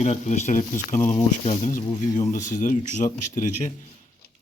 Sevgili arkadaşlar hepiniz kanalıma hoş geldiniz. Bu videomda sizlere 360 derece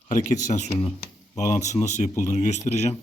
hareket sensörünü bağlantısının nasıl yapıldığını göstereceğim.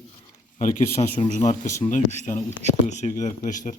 Hareket sensörümüzün arkasında 3 tane uç çıkıyor sevgili arkadaşlar.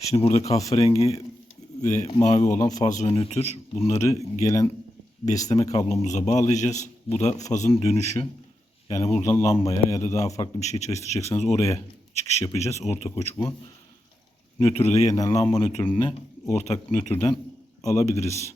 Şimdi burada kahverengi ve mavi olan faz ve nötr. Bunları gelen besleme kablomuza bağlayacağız. Bu da fazın dönüşü. Yani buradan lambaya ya da daha farklı bir şey çalıştıracaksanız oraya çıkış yapacağız. Orta koç bu. Nötrü de yeniden lamba nötrünü ortak nötrden alabiliriz.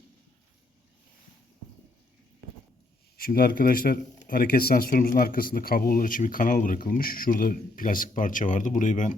Şimdi arkadaşlar hareket sensörümüzün arkasında kablolar için bir kanal bırakılmış. Şurada plastik parça vardı. Burayı ben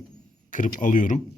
kırıp alıyorum.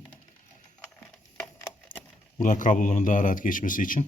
Buradan kabloların daha rahat geçmesi için.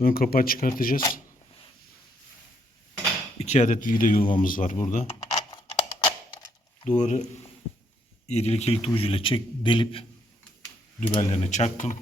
Ön kapağı çıkartacağız. İki adet vida yuvamız var burada. Duvarı 7'li kilit ucuyla çek delip dübenlerine çaktım.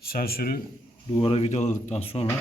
Sensörü duvara vidaladıktan sonra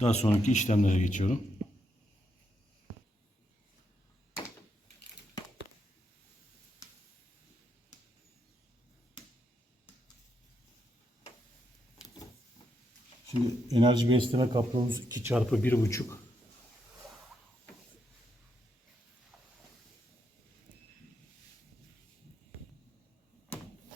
daha sonraki işlemlere geçiyorum. Şimdi enerji besleme kaplomuz 2 çarpı 1.5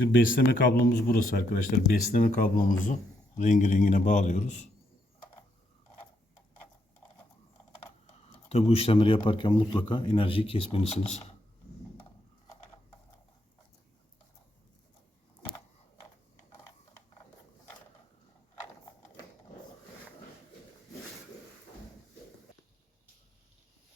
Şimdi besleme kablomuz burası arkadaşlar. Besleme kablomuzu rengi rengine bağlıyoruz. Tabi bu işlemleri yaparken mutlaka enerjiyi kesmelisiniz.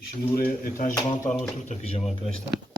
Şimdi buraya etaj bant armatürü takacağım arkadaşlar.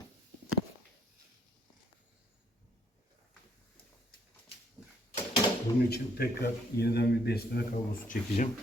Bunun için tekrar yeniden bir besleme kablosu çekeceğim.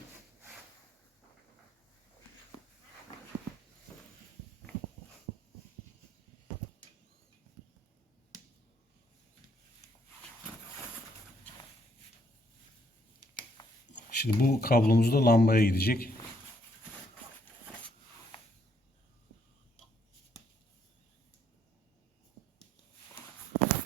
Şimdi bu kablomuz da lambaya gidecek.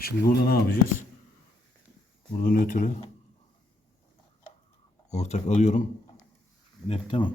Şimdi burada ne yapacağız? Nötrü ortak alıyorum. Net mi?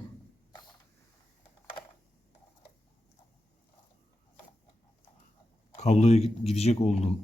Kabloya gidecek olduğum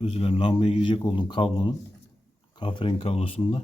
özür dilerim lambaya gidecek olduğum kablonun kahverengi kablosunu da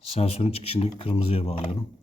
sensörün çıkışındaki kırmızıya bağlıyorum.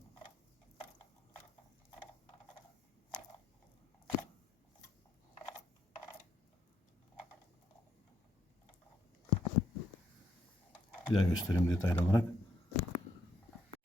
Bir daha göstereyim detaylı olarak.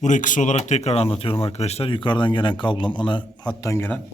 Burayı kısa olarak tekrar anlatıyorum arkadaşlar. Yukarıdan gelen kablom ana hattan gelen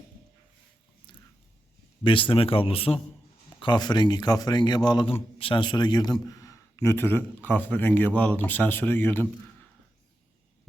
besleme kablosu. Kahverengi kahverengiye bağladım. Sensöre girdim. Nötrü kahverengiye bağladım. Sensöre girdim.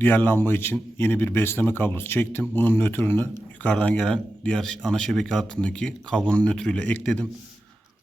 Diğer lamba için yeni bir besleme kablosu çektim. Bunun nötrünü yukarıdan gelen diğer ana şebeke hattındaki kablonun nötrüyle ekledim.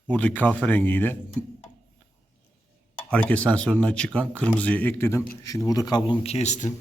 Buradaki kahverengiyi de hareket sensöründen çıkan kırmızıya ekledim. Şimdi burada kablomu kestim.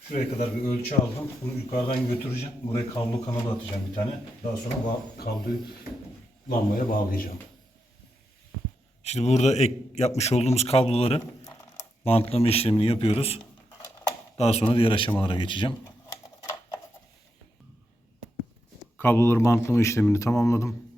Şuraya kadar bir ölçü aldım. Bunu yukarıdan götüreceğim. Buraya kablo kanalı atacağım bir tane. Daha sonra kabloyu lambaya bağlayacağım. Şimdi burada ek yapmış olduğumuz kabloları bantlama işlemini yapıyoruz. Daha sonra diğer aşamalara geçeceğim. Kabloları bantlama işlemini tamamladım.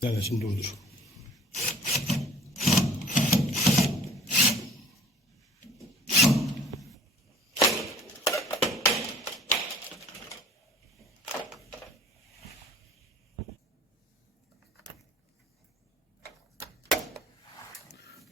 Tanesini durdur.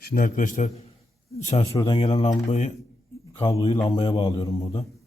Şimdi arkadaşlar sensörden gelen lambayı kabloyu lambaya bağlıyorum burada.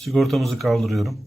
Sigortamızı kaldırıyorum.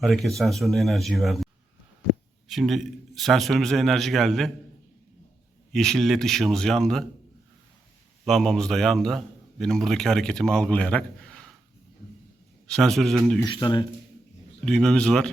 Hareket sensörüne enerjiyi verdim. Şimdi sensörümüze enerji geldi. Yeşil led ışığımız yandı. Lambamız da yandı. Benim buradaki hareketimi algılayarak. Sensör üzerinde 3 tane düğmemiz var.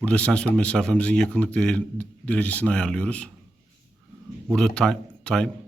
Burada sensör mesafemizin yakınlık dere- derecesini ayarlıyoruz. Burada time, time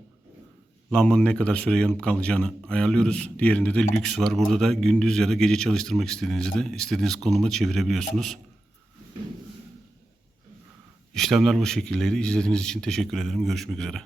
lambanın ne kadar süre yanıp kalacağını ayarlıyoruz. Diğerinde de lüks var. Burada da gündüz ya da gece çalıştırmak istediğinizde istediğiniz konuma çevirebiliyorsunuz. İşlemler bu şekildeydi. İzlediğiniz için teşekkür ederim. Görüşmek üzere.